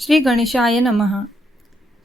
श्री गणेशाय नमः.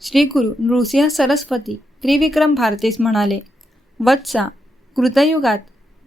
श्री गुरु नृसिंह सरस्वती त्रिविक्रम भारतीस म्हणाले वत्सा कृतयुगात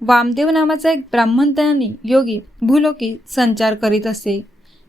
वामदेव नावाचा एक ब्राह्मणत्यानी योगी भूलोकी संचार करीत असे.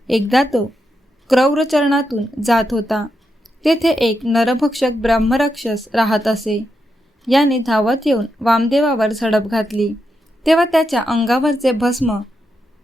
एकदा तो क्रौरचरणातून जात होता. तेथे एक नरभक्षक ब्रह्मराक्षस राहत असे. याने धावत येऊन वामदेवावर झडप घातली. तेव्हा त्याच्या अंगावरचे भस्म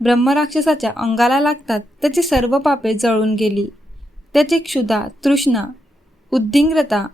ब्रह्मराक्षसाच्या अंगाला लागतात त्याची सर्व पापे जळून गेली. त्याची क्षुधा तृष्णा उद्दिंग्रता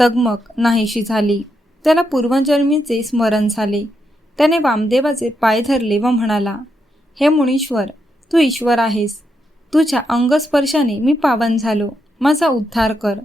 तगमक नाहीशी झाली. त्याला पूर्वजन्मीचे स्मरण झाले. त्याने वामदेवाचे पाय धरले व म्हणाला हे मुनीश्वर तू ईश्वर आहेस. तुझ्या अंगस्पर्शाने मी पावन झालो. माझा उद्धार कर.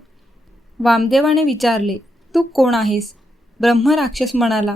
वामदेवाने विचारले तू कोण आहेस? ब्रह्मराक्षस म्हणाला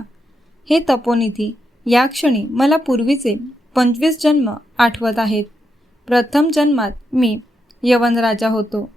हे तपोनिधी या क्षणी मला पूर्वीचे पंचवीस जन्म आठवत आहेत. प्रथम जन्मात मी यवनराजा होतो.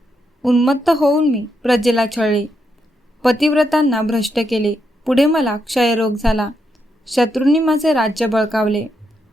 उन्मत्त होऊन मी प्रजेला छळले. पतिव्रतांना भ्रष्ट केले. पुढे मला क्षयरोग झाला. शत्रूंनी माझे राज्य बळकावले.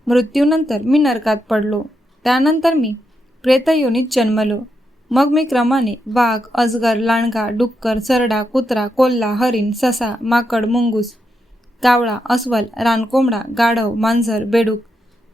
मृत्यूनंतर मी नरकात पडलो. त्यानंतर मी प्रेतयोनीत जन्मलो. मग मी क्रमाने वाघ अजगर लांडगा डुक्कर सरडा कुत्रा कोल्हा हरिण ससा माकड मुंगूस कावळा अस्वल रानकोंबडा गाढव मांजर बेडूक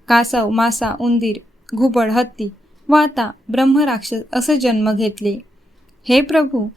कासव मासा उंदीर घुबड हत्ती व आता ब्रह्मराक्षस असे जन्म घेतले. हे प्रभू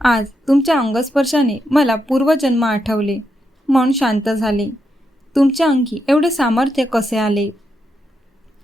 आज तुमच्या अंगस्पर्शाने मला पूर्वजन्म आठवले. मन शांत झाले. तुमच्या अंगी एवढे सामर्थ्य कसे आले?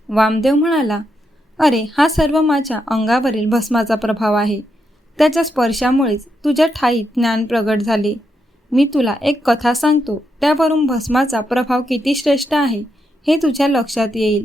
वामदेव म्हणाला अरे हा सर्व माझ्या अंगावरील भस्माचा प्रभाव आहे. त्याच्या स्पर्शामुळेच तुझ्या ठाईत ज्ञान प्रगट झाले. मी तुला एक कथा सांगतो. त्यावरून भस्माचा प्रभाव किती श्रेष्ठ आहे हे तुझ्या लक्षात येईल.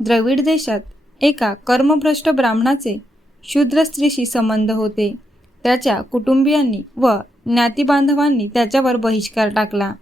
द्रविड देशात एका कर्मभ्रष्ट ब्राह्मणाचे शूद्र स्त्रीशी संबंध होते. त्याच्या कुटुंबियांनी व ज्ञातीबांधवांनी त्याच्यावर बहिष्कार टाकला.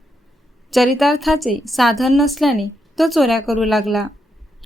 चरितार्थाचे साधन नसल्याने तो चोऱ्या करू लागला.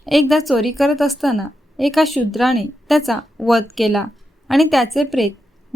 एकदा चोरी करत असताना एका शूद्राने त्याचा वध केला आणि त्याचे प्रेत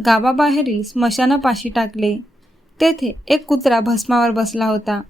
गावाबाहेरील स्मशानापाशी टाकले. तेथे एक कुत्रा भस्मावर बसला होता.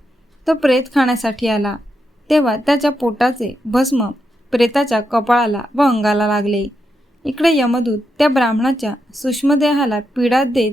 तो प्रेत खाण्यासाठी आला. तेव्हा त्याच्या पोटाचे भस्म प्रेताच्या कपाळाला व अंगाला लागले. इकडे यमदूत त्या ब्राह्मणाच्या सूक्ष्मदेहाला पीडा देत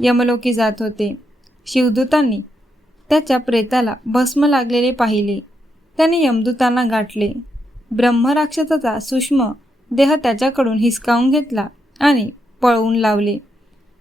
यमलोकी जात होते. शिवदूतांनी त्याच्या प्रेताला भस्म लागलेले पाहिले. त्याने यमदूतांना गाठले. ब्रह्मराक्षसाचा सूक्ष्म देह त्याच्याकडून हिसकावून घेतला आणि पळवून लावले.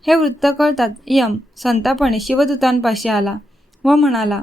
हे वृत्त कळतात यम संतापणे शिवदूतांपाशी आला व म्हणाला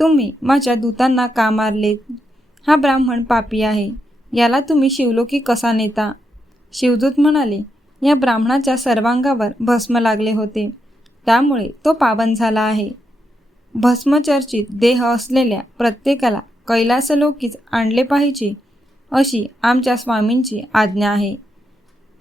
तुम्ही माझ्या दूतांना का मारलेत? हा ब्राह्मण पापी आहे. याला तुम्ही शिवलोकी कसा नेता? शिवदूत म्हणाले या ब्राह्मणाच्या सर्वांगावर भस्म लागले होते. त्यामुळे तो पावन झाला आहे. भस्मचर्चित देह असलेल्या प्रत्येकाला कैलासलोकीच आणले पाहिजे अशी आमच्या स्वामींची आज्ञा आहे.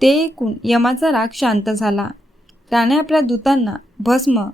ते ऐकून यमाचा राग शांत झाला. त्याने आपल्या दूतांना भस्म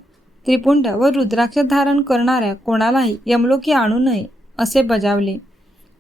त्रिपुंड व रुद्राक्ष धारण करणाऱ्या कोणालाही यमलोकी आणू नये असे बजावले.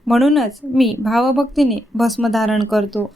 म्हणूनच मी भावभक्तीने भस्म धारण करतो.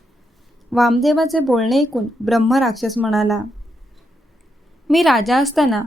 वामदेवाचे बोलणे ऐकून ब्रह्मराक्षस म्हणाला मी राजा असताना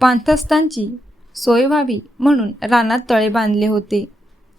पांथस्थांची सोय व्हावी म्हणून रानात तळे बांधले होते.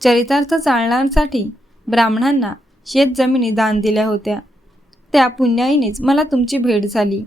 चरितार्थ चालण्यासाठी ब्राह्मणांना शेतजमिनी दान दिल्या होत्या. त्या पुण्याईनेच मला तुमची भेट झाली.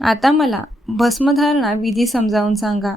आता मला भस्मधारणा विधी समजावून सांगा.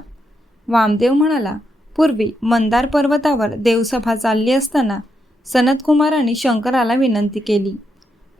वामदेव म्हणाला पूर्वी मंदार पर्वतावर देवसभा चालली असताना सनतकुमारांनी शंकराला विनंती केली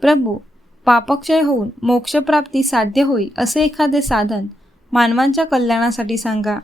प्रभू पापक्षय होऊन मोक्षप्राप्ती साध्य होईल असे एखादे साधन मानवांच्या कल्याणासाठी सांगा.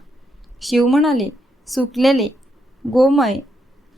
शिव म्हणाले सुकलेले गोमय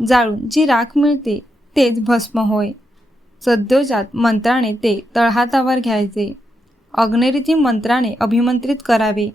जाळून जी राख मिळते तेच भस्म होय. सद्योजात मंत्राने ते तळहातावर घ्यायचे. अग्निरीती मंत्राने अभिमंत्रित करावे.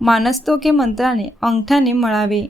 मानस्तोके मंत्राने अंगठ्याने मळावे.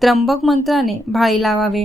त्र्यंबक मंत्राने भाळी लावावे.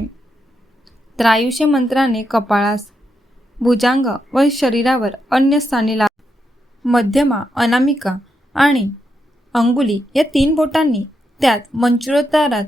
त्रायुष्य मंत्राने कपाळास. भुजांग व शरीरावर अन्य स्थानी ला मध्यमा अनामिका आणि अंगुली या तीन बोटांनी त्यात मंचुरोत्तारात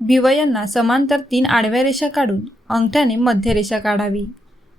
भिवयांना समांतर तीन आडव्या रेषा काढून अंगठ्याने मध्यरेषा काढावी.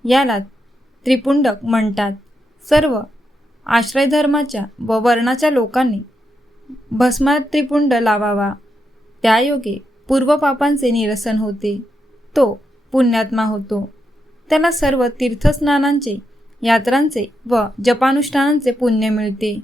याला त्रिपुंडक म्हणतात. सर्व आश्रयधर्माच्या व वर्णाच्या लोकांनी भस्मा त्रिपुंड लावावा. त्यायोगे पूर्वपापांचे निरसन होते. तो पुण्यात्मा होतो. त्याला सर्व तीर्थस्नानांचे यात्रांचे व जपानुष्ठानांचे पुण्य मिळते.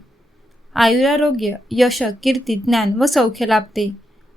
आयुरारोग्य यश कीर्ती ज्ञान व सौख्य लाभते.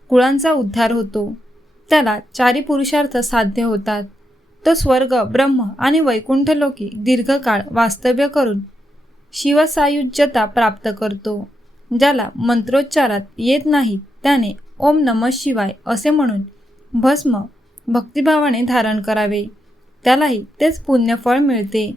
कुळांचा उद्धार होतो. त्याला चारी पुरुषार्थ साध्य होतात. तो स्वर्ग ब्रह्म आणि वैकुंठ लोकी दीर्घकाळ वास्तव्य करून शिवसायुज्यता प्राप्त करतो ज्याला मंत्रोच्चारात येत नाहीत त्याने ओम नम शिवाय असे म्हणून भस्म भक्तिभावाने धारण करावे. त्यालाही तेच पुण्यफळ मिळते.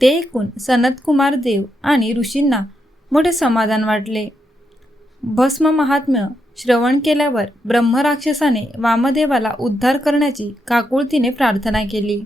ते ऐकून सनतकुमार देव आणि ऋषींना मोठे समाधान वाटले. भस्म महात्म्य श्रवण केल्यावर ब्रह्मराक्षसाने वामदेवाला उद्धार करण्याची काकुळतीने प्रार्थना केली.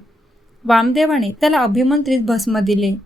वामदेवाने त्याला अभिमंत्रित भस्म दिले.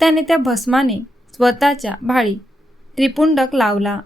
त्याने त्या भस्माने स्वतःच्या भाळी त्रिपुंडक लावला.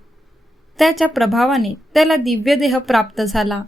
त्याच्या प्रभावाने त्याला दिव्यदेह प्राप्त झाला.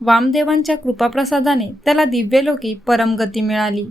वामदेवांच्या कृपाप्रसादाने त्याला दिव्यलोकी परमगती मिळाली.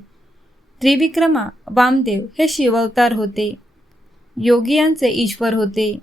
त्रिविक्रमा वामदेव हे शिवअवतार होते. योगियांचे ईश्वर होते.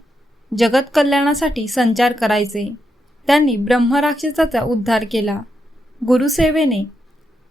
जगत कल्याणासाठी संचार करायचे. त्यांनी ब्रह्मराक्षसाचा उद्धार केला. गुरुसेवेने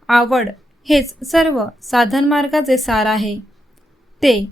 आवड हेच सर्व साधनमार्गाचे सार आहे. ते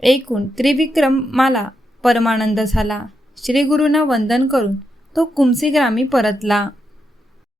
एकूण त्रिविक्रम मला परमानंद झाला. श्रीगुरूंना वंदन करून तो कुमसी ग्रामी परतला.